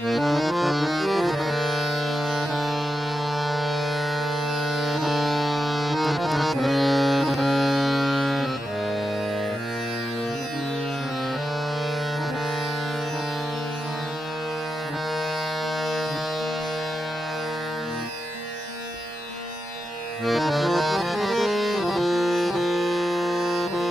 Mm-hmm.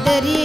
ಮಾದರಿ